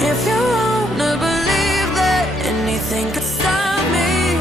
If you wanna believe that anything could stop me.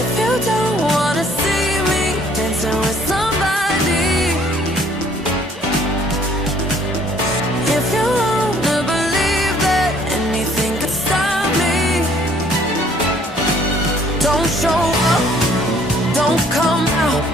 If you don't wanna see me dancing with somebody. If you wanna believe that anything could stop me. Don't show up, don't come out,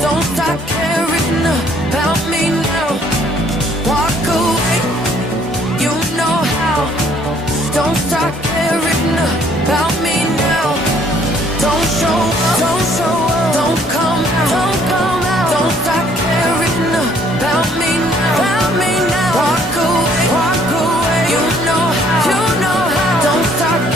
don't stop. don't start